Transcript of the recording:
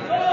Yeah.